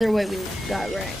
Either way, we got rank.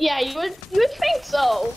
Yeah, you would you would think so.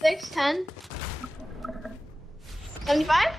Six, ten. 75?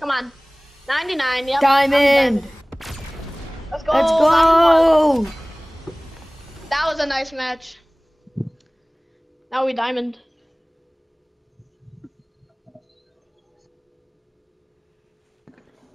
Come on. 99, yep. Diamond! Let's go. Let's go! That was a nice match. Now we diamond.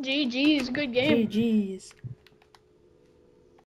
GG's, good game. GG's.